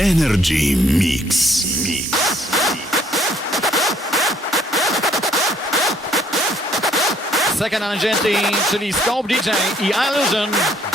Energy Mix. Mix. Second Agenti, czyli Scope DJ i Illusion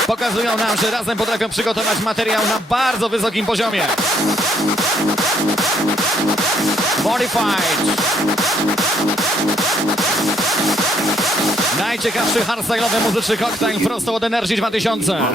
pokazują nam, że razem potrafią przygotować materiał na bardzo wysokim poziomie. Modified. Najciekawszy hardstyle'owy muzyczny koktajl prosto od Energy 2000.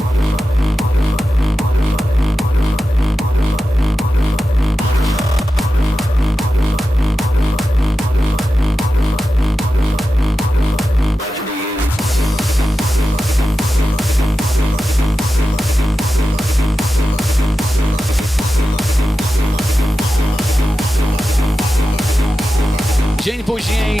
Dzień później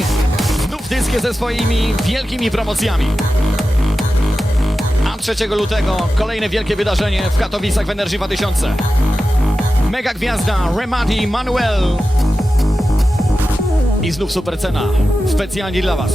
znów dyskie ze swoimi wielkimi promocjami. A 3 lutego kolejne wielkie wydarzenie w Katowicach w Energy 2000. Mega gwiazda Remadi Manuel. I znów super cena. Specjalnie dla Was.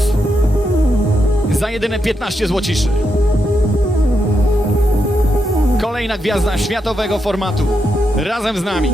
Za jedyne 15 złociszy. Kolejna gwiazda światowego formatu. Razem z nami.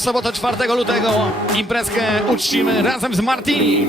Sobotę 4 lutego imprezkę uczcimy razem z Martini.